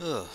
Ugh.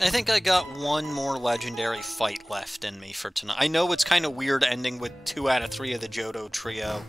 I think I got one more legendary fight left in me for tonight. I know it's kind of weird ending with two out of three of the Johto trio,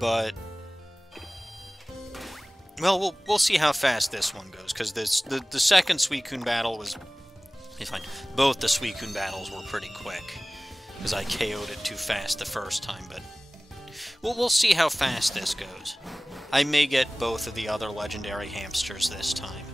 but... Well, we'll, we'll see how fast this one goes, because this the, the second Suicune battle was... It's fine. Both the Suicune battles were pretty quick, because I KO'd it too fast the first time, but... Well, we'll see how fast this goes. I may get both of the other legendary hamsters this time.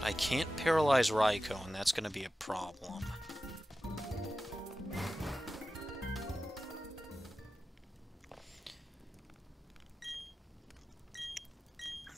I can't paralyze Raikou, and that's going to be a problem.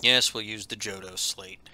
Yes, we'll use the Johto Slate.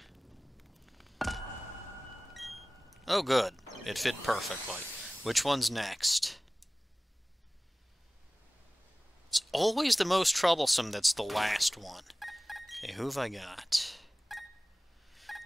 Oh, good. It fit perfectly. Which one's next? It's always the most troublesome that's the last one. Okay, who have I got?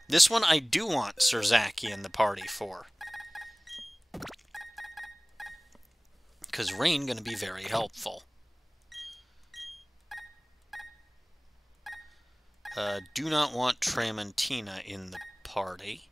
This one I do want Surzaki in the party for. Because Rain going to be very helpful. Uh, do not want Tramontina in the party.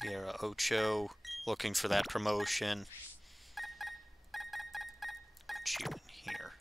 Guerra Ocho looking for that promotion. Put you in here.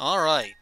Alright.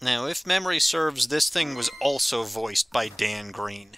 Now, if memory serves, this thing was also voiced by Dan Green.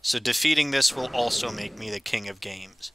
So defeating this will also make me the king of games.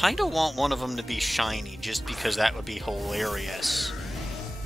Kind of want one of them to be shiny, just because that would be hilarious.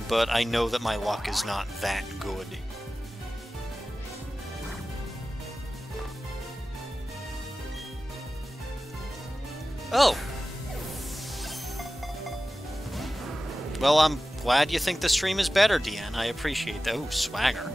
But I know that my luck is not that good. Oh! Well, I'm glad you think the stream is better, Deanne. I appreciate that. Oh, swagger.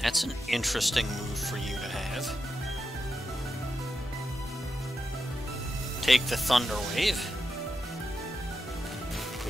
That's an interesting move for you to have. Take the Thunder Wave.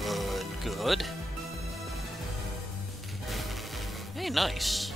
Good, good. Hey, nice.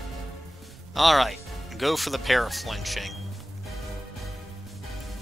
Alright, go for the para-flinching.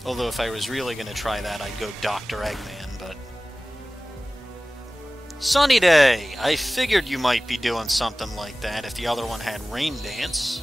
Although if I was really going to try that, I'd go Dr. Eggman, but... Sunny Day! I figured you might be doing something like that if the other one had Rain Dance.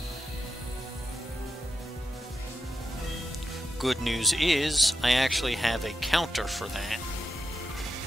Good news is, I actually have a counter for that.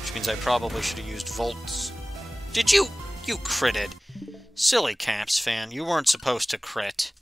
Which means I probably should have used Volts. Did you... you critted? Silly Caps fan, you weren't supposed to crit.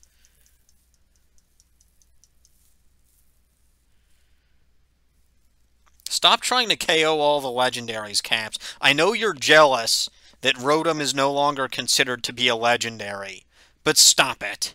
Stop trying to KO all the legendaries, Caps. I know you're jealous that Rotom is no longer considered to be a legendary, but stop it.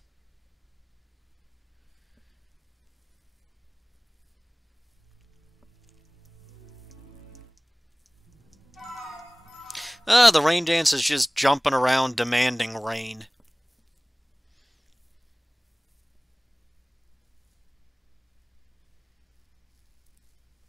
Ah, the rain dance is just jumping around demanding rain.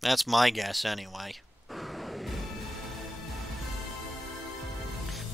That's my guess, anyway.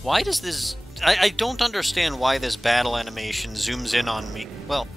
Why does this... I, I don't understand why this battle animation zooms in on me. Well,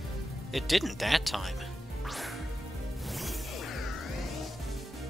it didn't that time.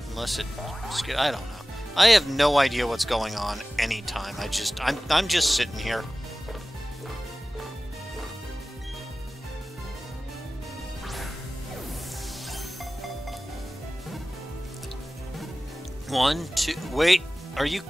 Unless it... I don't know. I have no idea what's going on anytime. I just... I'm, I'm just sitting here. One, two... Wait, are you...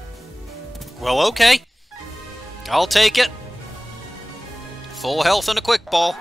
Well, okay. I'll take it. Full health and a quick ball.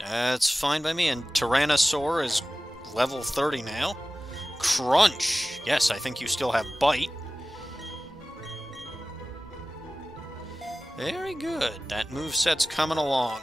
That's fine by me, and Tyrannosaur is level 30 now. Crunch! Yes, I think you still have Bite. Very good. That move set's coming along.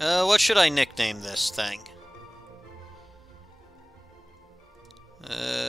Uh, what should I nickname this thing? Uh...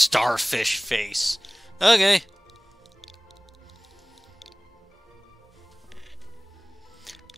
Starfish face. Okay.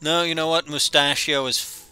No, you know what? Mustachio is...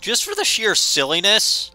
Just for the sheer silliness...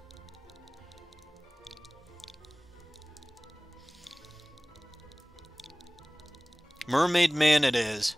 Mermaid Man it is.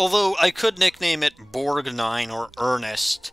Although I could nickname it Borgnine or Ernest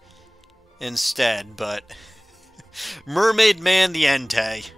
instead, but... Mermaid Man the Entei.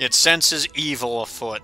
It senses evil afoot.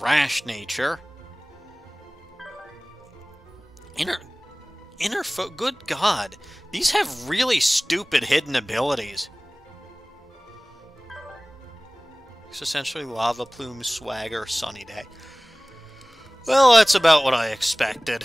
Rash nature. Inner... Inner Good God. These have really stupid hidden abilities. It's essentially Lava Plume, Swagger, Sunny Day. Well, that's about what I expected.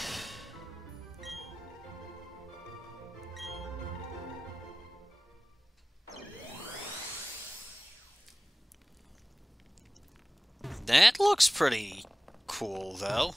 That looks pretty cool, though.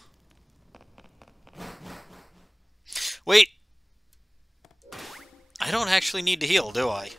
Wait! I don't actually need to heal, do I?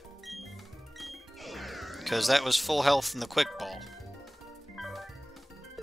Because that was full health in the quick ball.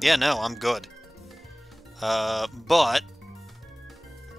Yeah, no, I'm good. Uh, but...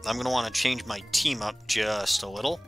I'm going to want to change my team up just a little.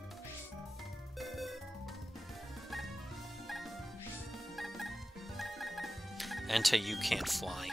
Entei, you can't fly.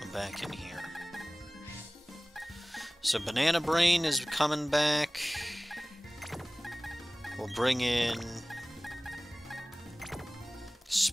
I'm back in here. So Banana Brain is coming back. We'll bring in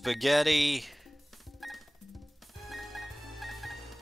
Spaghetti.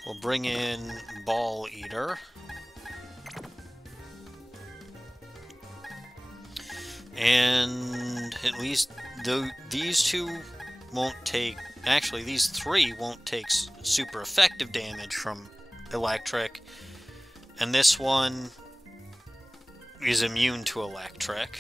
We'll bring in Ball Eater. And at least the, these two won't take... Actually, these three won't take super effective damage from electric. And this one is immune to electric.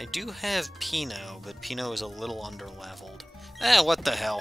I do have Pino, but Pino is a little underleveled. Eh, what the hell.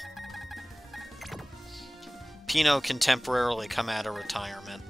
Pino can temporarily come out of retirement.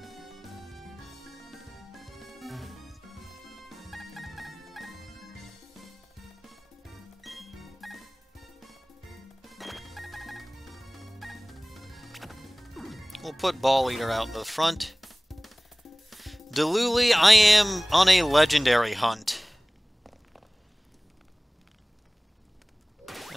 We'll put Ball Eater out in the front. Deluli, I am on a legendary hunt.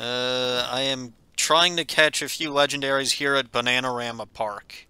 Uh, I am trying to catch a few legendaries here at Bananarama Park.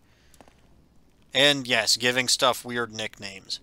And yes, giving stuff weird nicknames.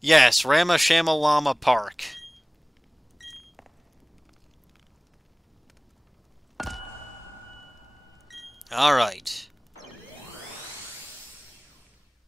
Yes, Rama Shamalama Park. Alright.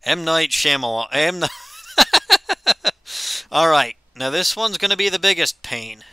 M. Night Shyamalan. M. Alright, now this one's going to be the biggest pain.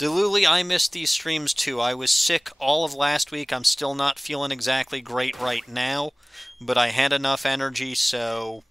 Deluli, I missed these streams too. I was sick all of last week. I'm still not feeling exactly great right now, but I had enough energy, so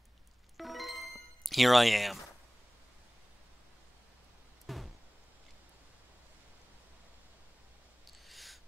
here I am.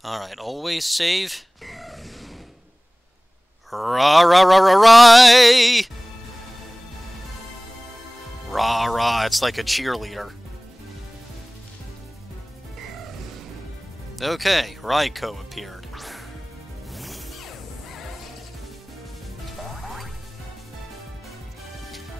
Alright, always save. Rah, rah, rah, rah, rah! Rah, rah, it's like a cheerleader. Okay, Raikou appeared.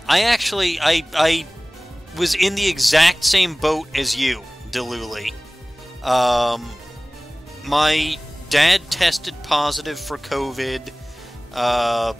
I actually, I, I was in the exact same boat as you, Deluli. Um, my dad tested positive for COVID uh,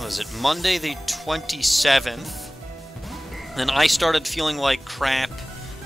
was it Monday the 27th? And I started feeling like crap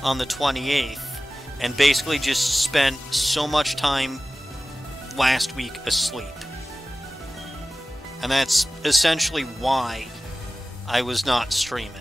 on the 28th, and basically just spent so much time last week asleep. And that's essentially why I was not streaming.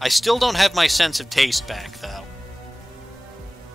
I still don't have my sense of taste back, though.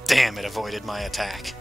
Damn, it avoided my attack.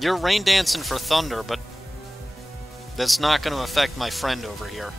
You're rain dancing for thunder, but that's not going to affect my friend over here.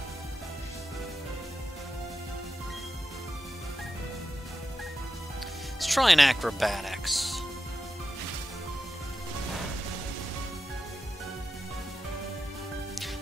Let's try an acrobatics.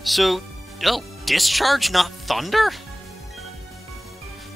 So, oh, discharge, not thunder?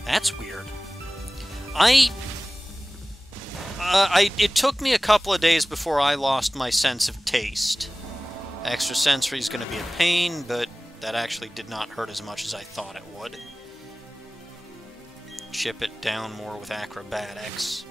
That's weird. I uh, I it took me a couple of days before I lost my sense of taste. Extrasensory is going to be a pain, but that actually did not hurt as much as I thought it would. Chip it down more with acrobatics.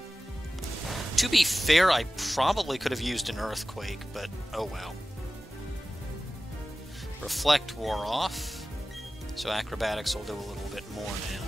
To be fair, I probably could have used an earthquake, but oh well. Reflect wore off, so acrobatics will do a little bit more now.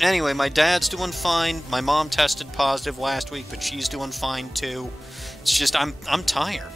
Anyway, my dad's doing fine. My mom tested positive last week, but she's doing fine too. It's just I'm I'm tired.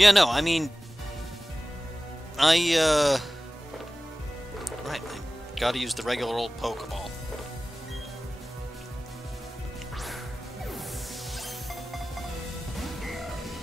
Yeah, no, I mean, I, uh, right, I gotta use the regular old Pokeball.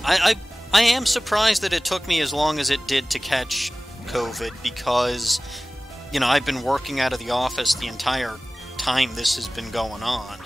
I, I, I am surprised that it took me as long as it did to catch COVID because, you know, I've been working out of the office the entire time this has been going on.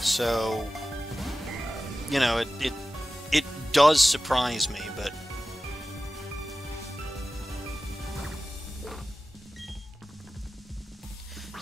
So, you know, it, it does surprise me, but...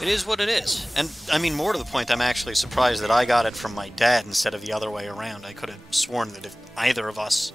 It is what it is. And, I mean, more to the point, I'm actually surprised that I got it from my dad instead of the other way around. I could have sworn that if either of us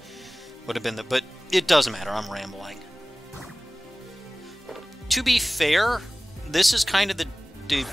would have been the... But it doesn't matter, I'm rambling. To be fair, this is kind of the... the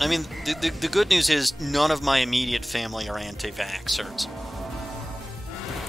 I mean, the, the, the, good news is none of my immediate family are anti-vaxxers.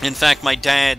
In fact, my dad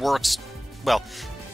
works, well,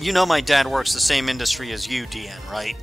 you know my dad works the same industry as you, DN, right?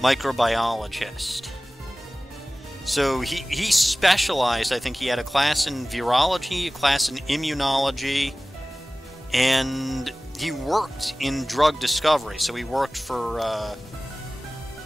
Microbiologist. So he, he specialized, I think he had a class in virology, a class in immunology, and he worked in drug discovery. So he worked for uh,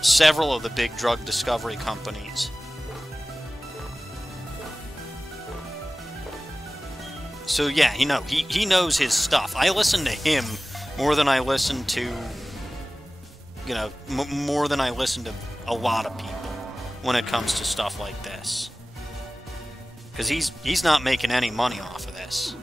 several of the big drug discovery companies. So yeah, you know, he, he knows his stuff. I listen to him more than I listen to, you know, more than I listen to a lot of people when it comes to stuff like this. Because he's, he's not making any money off of this.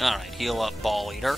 Alright, heal up Ball Eater.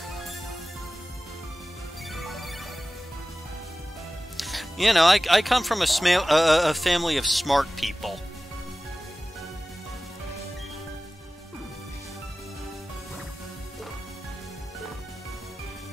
You know, I, I come from a, a, a family of smart people.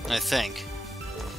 I think.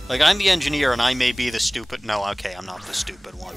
Like, I'm the engineer and I may be the stupid... No, okay, I'm not the stupid one.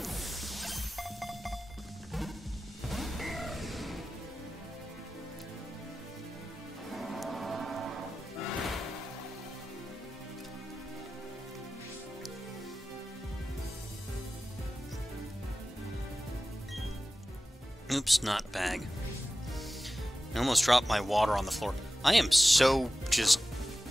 Almost dropped my water on the floor. I am so just,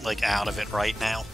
like, out of it right now.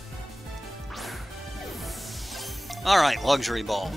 Alright, luxury ball.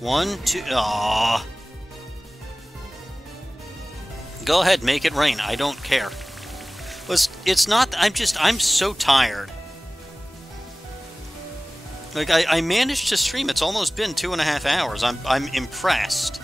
One, two, ah. Go ahead, make it rain. I don't care. It's, it's not, I'm just, I'm so tired. Like, I, I managed to stream. It's almost been two and a half hours. I'm, I'm impressed.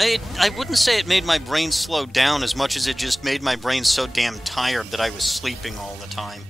It, I wouldn't say it made my brain slow down as much as it just made my brain so damn tired that I was sleeping all the time.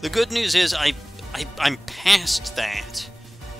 The good news is I, I I'm past that,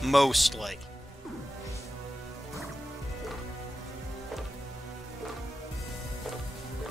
mostly.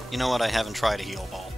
You know what? I haven't tried a heal ball.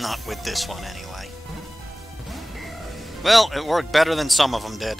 Not with this one, anyway. Well, it worked better than some of them did.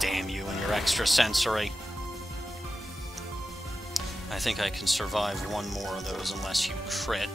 Damn you and your extra sensory. I think I can survive one more of those unless you crit.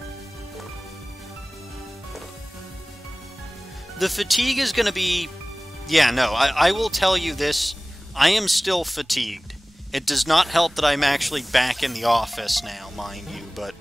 The fatigue is going to be... Yeah, no, I, I will tell you this. I am still fatigued. It does not help that I'm actually back in the office now, mind you, but...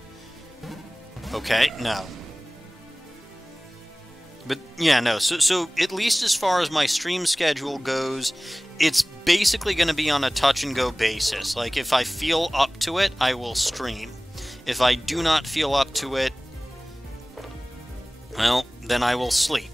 Okay, no. But, yeah, no, so, so at least as far as my stream schedule goes, it's basically going to be on a touch-and-go basis. Like, if I feel up to it, I will stream. If I do not feel up to it, well, then I will sleep.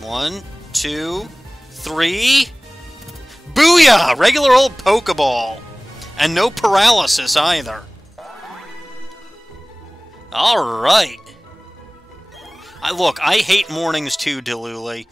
One, two, three... Booyah! Regular old Pokeball! And no paralysis either. Alright. I look, I hate mornings too, Deluli.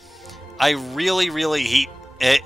I really, really hate it.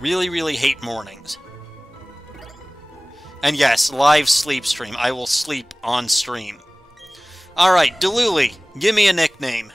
Really, really hate mornings. And yes, live sleep stream. I will sleep on stream. Alright, Deluli, give me a nickname.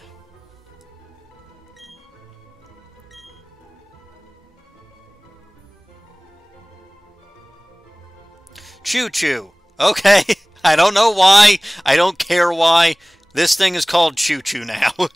Choo Choo. Okay. I don't know why. I don't care why. This thing is called Choo Choo now.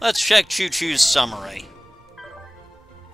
Let's check Choo Choo's summary.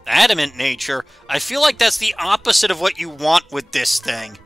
Adamant nature. I feel like that's the opposite of what you want with this thing.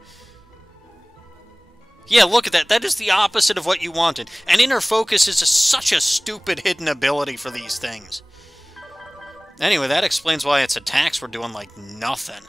Yeah, look at that. That is the opposite of what you wanted. And inner focus is a, such a stupid hidden ability for these things. Anyway, that explains why its attacks were doing, like, nothing.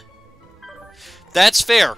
That's fair.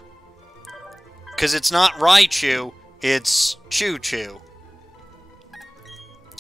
Because it's not Raichu, it's Choo Choo.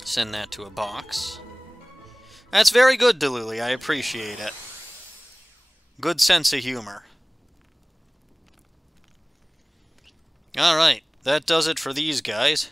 Send that to a box. That's very good, Deluli. I appreciate it. Good sense of humor. Alright. That does it for these guys.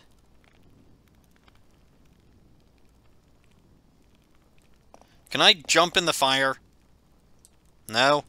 Can I jump in the fire? No?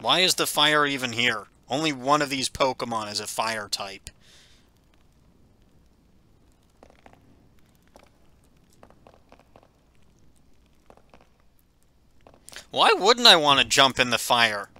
Why is the fire even here? Only one of these Pokemon is a fire type. Why wouldn't I want to jump in the fire?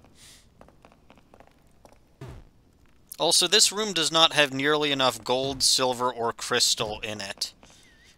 Also, this room does not have nearly enough gold, silver, or crystal in it.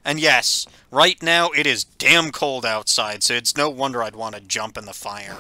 And yes, right now it is damn cold outside, so it's no wonder I'd want to jump in the fire.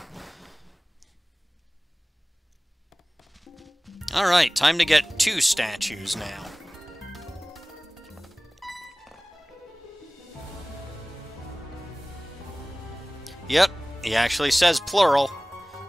Alright, time to get two statues now. Yep, he actually says plural.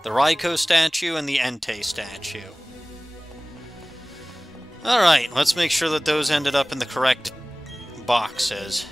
The Raikou statue and the Entei statue. Alright, let's make sure that those ended up in the correct boxes.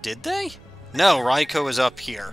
Did they? No, Raikou is up here.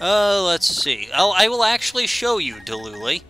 Uh, let's see. I'll, I will actually show you, Deluli.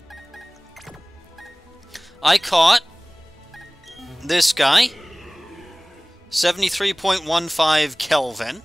I caught this guy. 73.15 Kelvin.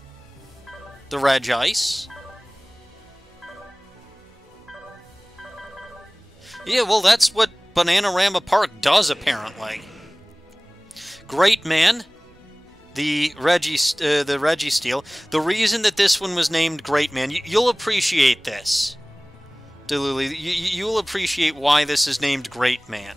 The Regice. Yeah, well, that's what Bananarama Park does, apparently. Great Man, the Reggie, uh, the Registeel. The reason that this one was named Great Man, you, will appreciate this, Deluli. You, you'll appreciate why this is named Great Man.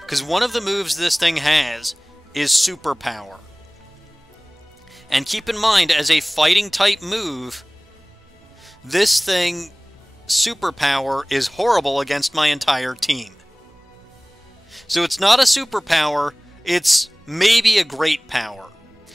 Because one of the moves this thing has is Superpower. And keep in mind, as a fighting type move, this thing superpower is horrible against my entire team. So it's not a superpower, it's maybe a great power.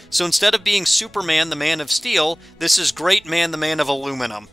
So instead of being Superman, the Man of Steel, this is Great Man, the Man of Aluminum.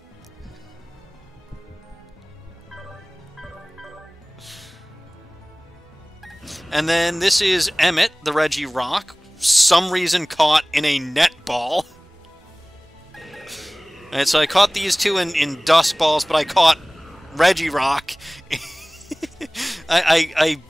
And then this is Emmett, the Regirock, some reason caught in a netball. And so I caught these two in, in dusk balls, but I caught Regirock. I, I, I,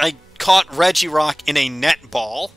I caught Regirock in a net ball.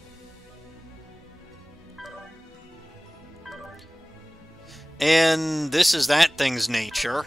And this is that thing's nature.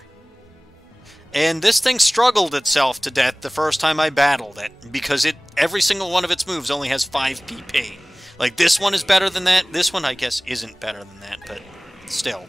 And this thing struggled itself to death the first time I battled it, because it every single one of its moves only has 5 PP. Like, this one is better than that. This one, I guess, isn't better than that, but still.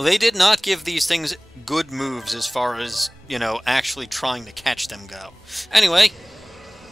They did not give these things good moves as far as, you know, actually trying to catch them go. Anyway,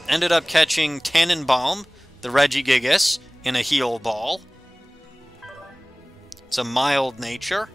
ended up catching Tannenbaum, the Regigigas, in a heal ball. It's a mild nature.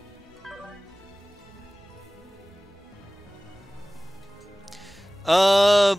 Uh,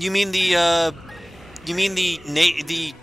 you mean the uh, you mean the the?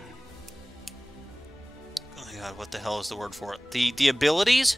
God, what the hell is the word for it? The the abilities?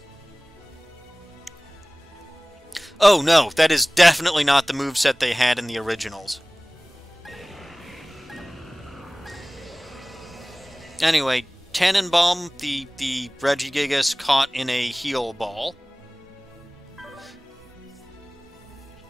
Oh no, that is definitely not the move set they had in the originals. Anyway, Tannenbaum, the the Regigigas caught in a heal ball.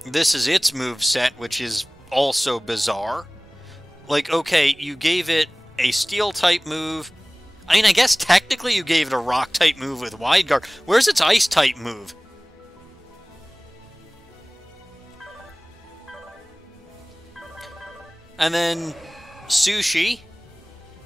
This is its move set, which is also bizarre. Like, okay, you gave it a steel-type move. I mean, I guess technically you gave it a rock-type move with Wide Guard. Where's its ice-type move? And then Sushi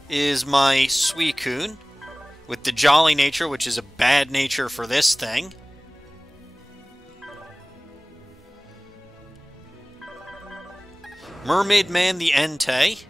is my Suicune with the Jolly nature, which is a bad nature for this thing. Mermaid Man the Entei.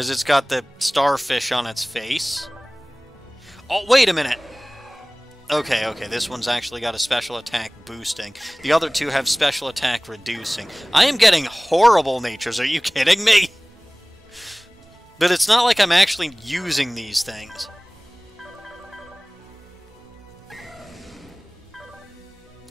Because it's got the starfish on its face. Oh, wait a minute! Okay, okay, this one's actually got a special attack boosting. The other two have special attack reducing. I am getting horrible natures, are you kidding me? But it's not like I'm actually using these things.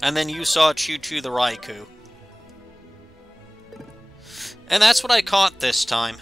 And then you saw Choo Choo the Raikou. And that's what I caught this time.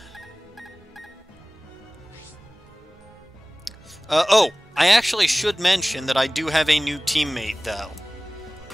Uh, oh, I actually should mention that I do have a new teammate, though.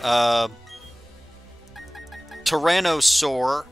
Uh, Tyrannosaur,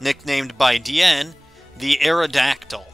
nicknamed by Dien, the Aerodactyl.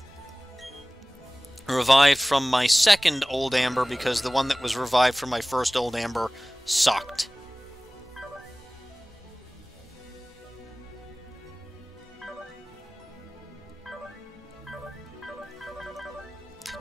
Revived from my second Old Amber because the one that was revived from my first Old Amber sucked.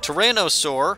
Tyrannosaur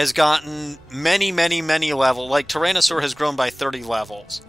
has gotten many, many, many level. Like, Tyrannosaur has grown by 30 levels.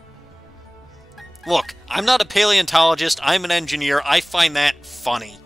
Look, I'm not a paleontologist, I'm an engineer. I find that funny.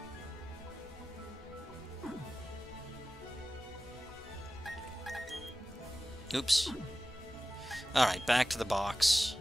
Oops. Alright, back to the box.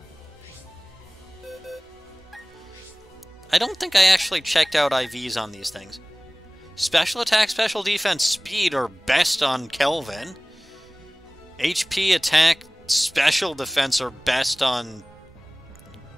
I don't think I actually checked out IVs on these things. Special attack, special defense, speed are best on Kelvin. HP, attack, special defense are best on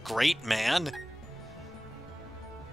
Great Man.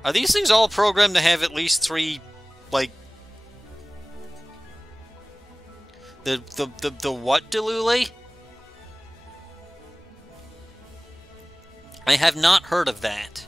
Are these things all programmed to have at least three, like... The, the, the, the what, Delulu? I have not heard of that.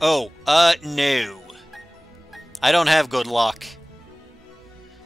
Oh, uh, no. I don't have good luck.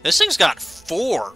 This thing's got four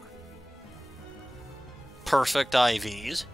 perfect IVs.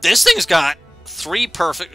This thing's got three perfect...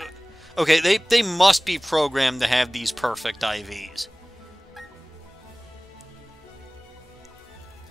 Okay, they, they must be programmed to have these perfect IVs.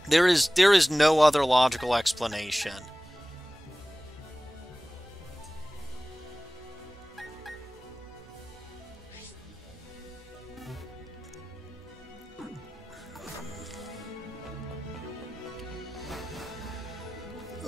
There is there is no other logical explanation.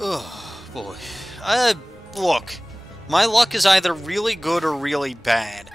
Ugh. boy. Uh, look, my luck is either really good or really bad.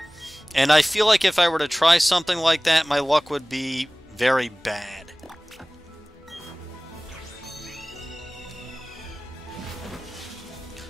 And I feel like if I were to try something like that, my luck would be very bad.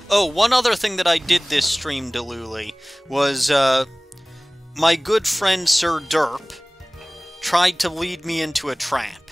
Oh, one other thing that I did this stream, Deluli, was, uh, my good friend Sir Derp tried to lead me into a trap.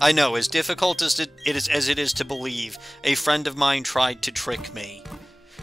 I know, as difficult as it is as it is to believe, a friend of mine tried to trick me.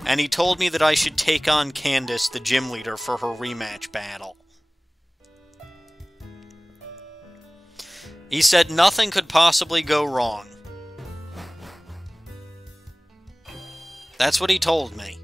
And he told me that I should take on Candice, the gym leader, for her rematch battle. He said nothing could possibly go wrong. That's what he told me.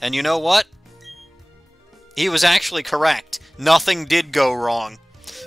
And you know what? He was actually correct. Nothing did go wrong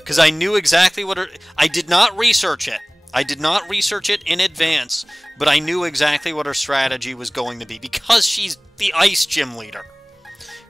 because I knew exactly what her, I did not research it. I did not research it in advance, but I knew exactly what her strategy was going to be because she's the ice gym leader.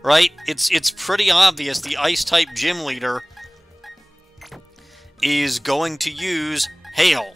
Right? It's it's pretty obvious the ice type gym leader is going to use hail.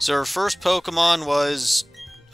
So her first Pokemon was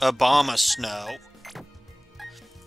Abomasnow.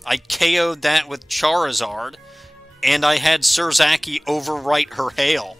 I KO'd that with Charizard and I had Surzaki overwrite her hail.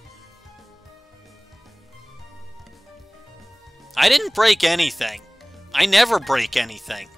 I didn't break anything. I never break anything.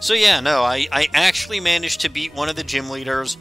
So yeah, no, I, I actually managed to beat one of the gym leaders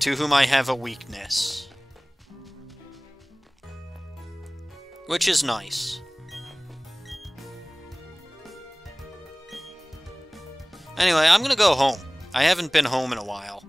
to whom I have a weakness. Which is nice. Anyway, I'm gonna go home. I haven't been home in a while.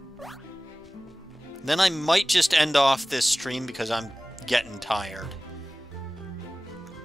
Then I might just end off this stream because I'm getting tired.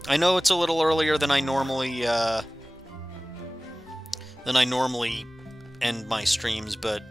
I know it's a little earlier than I normally, uh, than I normally end my streams, but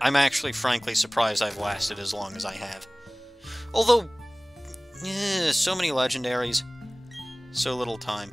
I'm actually frankly surprised I've lasted as long as I have. Although, eh, so many legendaries, so little time.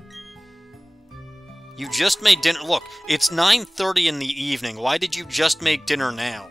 You just made dinner. Look, it's 9.30 in the evening. Why did you just make dinner now?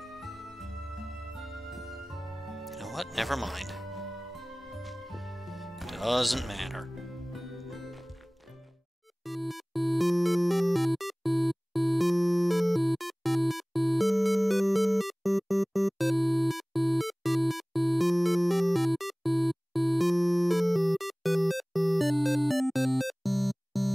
You know what? Never mind. Doesn't matter.